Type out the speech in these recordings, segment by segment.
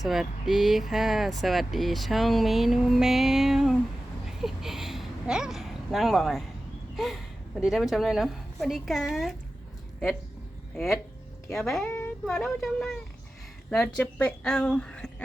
สวัสดีค่ะ สวัสดีช่องเมนูแมวเอ๊ะนั่งบอกไงสวัสดีท่านผู้ชมเลยเนาะสวัสดีค่ะเพชรเพชรเคียวเพชรมาท่านผู้ชมหน่อยเราจะไปเอา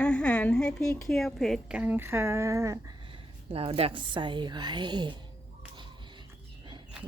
อาหารให้พี่เคียวเพชรกันค่ะ เราดักใส่ไว้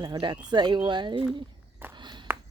เราดักใส่ไว้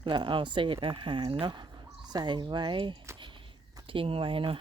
เราเอาเศษอาหารเนาะใส่ไว้ทิ้งไว้เนาะ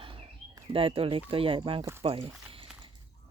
ได้ตัวเล็กตัวใหญ่บ้างก็ปล่อย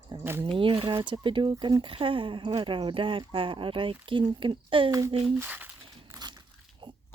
แต่วันนี้เราจะไปดูกันค่ะ ว่าเราได้ปลาอะไรกินกันเอ่ย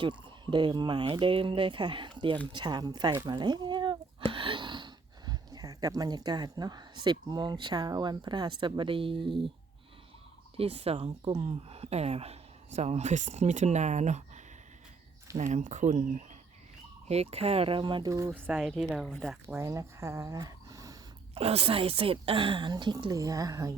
จุดเดิมหมายเดิมเลยค่ะ เตรียมชามใส่มาแล้วค่ะกับบรรยากาศเนาะสิบโมงเช้าวันพฤหัสบดีที่สองกุมเออสองมิถุนาเนาะน้ำขุน เฮ้ค่ะเรามาดูใส่ที่เราดักไว้นะคะ เราใส่เศษอาหารที่เหลือ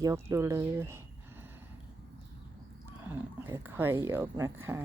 ยกดูเลยค่อยๆยกนะคะ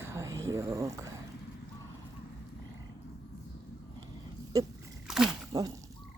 ค่อยๆยกอึบโอ๊ย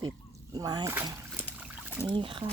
ติดไม้ นี่ค่ะ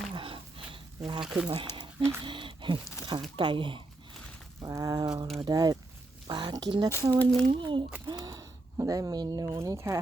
ลากขึ้นมา ขาไก่ ว้าว เราได้ปลากินแล้วค่ะวันนี้ ได้เมนูนี่ค่ะ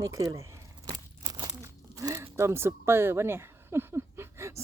นี่คืออะไร ต้มซุปเปอร์ปะเนี่ย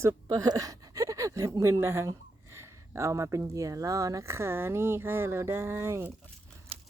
ซุปเปอร์ เล็บมือนาง เอามาเป็นเหยื่อล่อนะคะ นี่ค่ะเราได้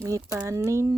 มีปลานิ่น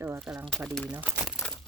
ตัวกำลังพอดีเนาะ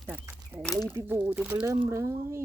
จับโอ้ยพี่บูตัวเริ่มเลย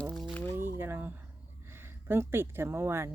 โอ้ยกำลัง เพิ่งติดค่ะเมื่อวาน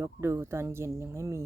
ยกดูตอนเย็นยังไม่มี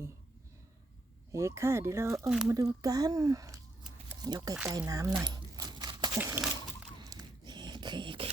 เฮ้ค่ะ เดี๋ยวเราออกมาดูกัน ยกไกลๆน้ำหน่อย โอเคโอเค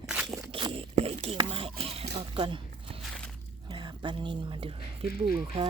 โอเคโอเคไอ้กิ่งไม้ออกก่อนปลานินมาดูพี่บูค่ะ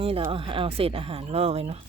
นี่เราเอาเอาเศษอาหารล่อไว้เนาะ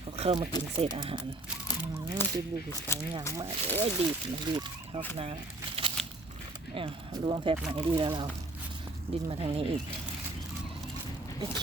เขาเข้ามากินเศษอาหารพี่บูสวยงามมากโอ้ยดีดมันดีดชอบนะ รวงแผกไหนดีแล้วเรา ดินมาทางนี้อีก โอเค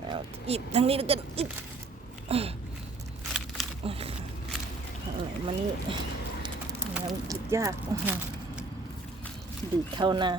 เอาอีบทางนี้แล้วกันอีบอะไรมันนี่มันกิดยากดีเข้าหน้า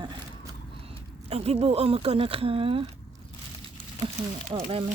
เอาพี่บูออกมาก่อนนะคะ ออกได้ไหม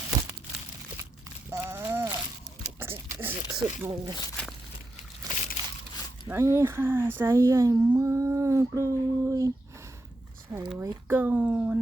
สุดมือ เลยนี่ค่ะใส่ใหญ่มากเลยใส่ไว้ก่อน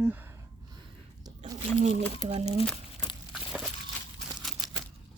นี่อีกตัวหนึง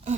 โอ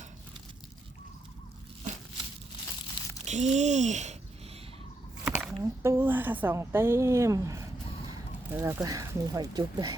เคสองตัวค่ะสองเต็ม แล้วเราก็มีหอยจุ๊บด้วย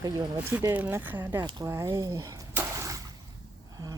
ก็โยนไว้ที่เดิมนะคะ ดักไว้อ่า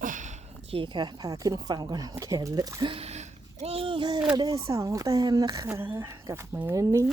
โอ เคค่ะ พาขึ้นฝั่งก่อนแขนเลย นี่ค่ะเราได้สองแต้มนะคะ กับมือนี้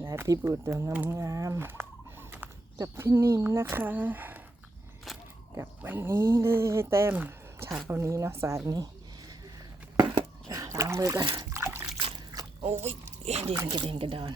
และพี่บุตรตัวงามๆกับพี่นินนะคะ กับวันนี้เลยแต้มเช้านี้เนาะสายนี้ล้างมือกันโอ้ยดินกระเด็นกระดอน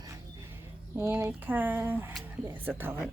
นี่เลยค่ะเดี๋ยวสะท้อน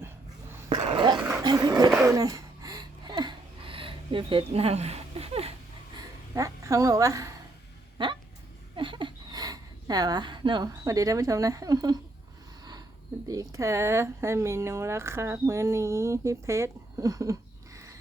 เดี๋ยวให้พี่เพชรดูหน่อย พี่เพชรนั่งนะของหนูปะฮะหาวะหนูสวัสดีท่านผู้ชมนะสวัสดีค่ะได้เมนูแล้วค่ะมื้อนี้พี่เพชร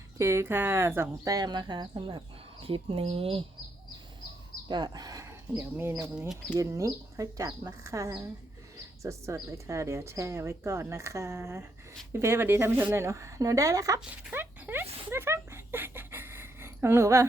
โอเคค่ะสองแต้มนะคะสำหรับคลิปนี้ ก็เดี๋ยวเมนูนี้ เย็นนี้ค่อยจัดนะคะสดๆเลยค่ะ เดี๋ยวแช่ไว้ก่อนนะคะ พี่เพชรสวัสดีท่านผู้ชมหน่อยเนาะหนูได้แล้วครับฮะฮะนะครับ ของหนูป่ะ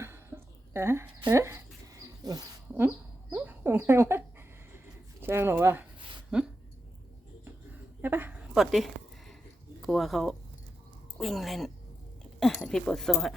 เออเอออืมอืมอืมของใครวะใช่ของหนูเปล่ะอืมใช่ปะปลดดิ กลัวเขาวิ่งเล่นอะเดี๋ยพี่ปลดโซ่ให้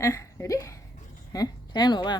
อะเดี๋ยวดิฮะใช่ของหนูเปล่ะ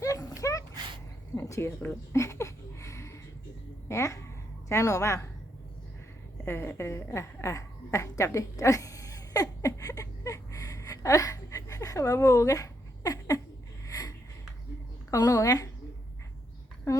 เอ๊ะแค่เชือกลูกเนี่ยช่างหนูเปล่าเออเอออะอะอะจับดิ จับดิ เอาบูไงของหนูไง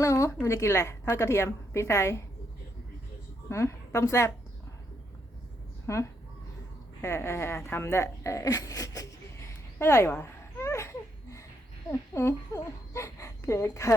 หนูหนูจะกินอะไรทอดกระเทียมพริกไทยหต้มแซ่บหอทำได้อะไรวะเพชรค่ะ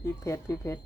พี่เพชรพี่เพชร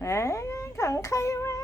เอ้ยของใครมา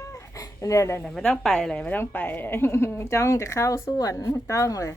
เนี่ยเนี่ยไม่ต้องไปเลยไม่ต้องไป จ้องจะเข้าส่วนไม่ต้องเลย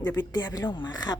เดี๋ยวไปเตียไปลงมาครับ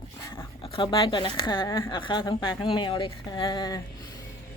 เอาเข้าบ้านก่อนนะคะเอาเข้าทั้งปลาทั้งแมวเลยค่ะ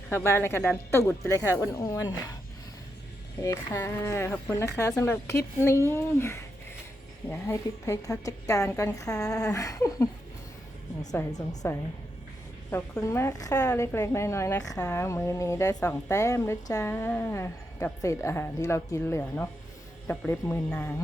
เข้าบ้านเลยค่ะดันตูดไปเลยค่ะอ้วนๆโอเคค่ะ ขอบคุณนะคะสำหรับคลิปนี้อย่าให้พี่เพชรเขาจัดการกันค่ะสงสัยสงสัยขอบคุณมากค่ะเล็กๆน้อยๆนะคะ มือนี้ได้สองแต้มด้วยจ้า กับเศษอาหารที่เรากินเหลือเนาะกับเล็บมือนาง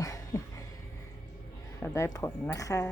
เราได้ผลนะคะ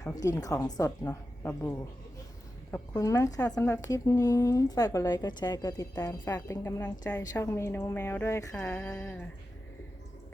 เขากินของสดเนาะปลาบู ขอบคุณมากค่ะสำหรับคลิปนี้ ฝากกดไลค์กดแชร์กดติดตามฝากเป็นกำลังใจช่องเมนูแมวด้วยค่ะ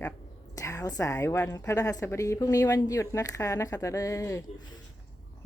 กับเช้าสายวันพระรหัสบดีพรุ่งนี้วันหยุดนะคะนะคะตะเลิก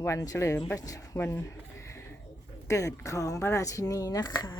วันเฉลิมวันเกิดของพระราชินีนะคะ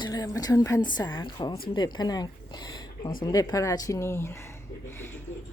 เฉลิมพระชนพรรษาของสมเด็จพระนางของสมเด็จพระราชินี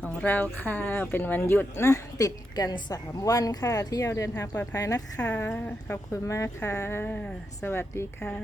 ของเราค่ะ เป็นวันหยุดนะ ติดกันสามวันค่ะ เที่ยวเดินทางปลอดภัยนะคะ ขอบคุณมากค่ะ สวัสดีค่ะ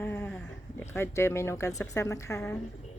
เดี๋ยวค่อยเจอเมนูกันแซ่บๆนะคะ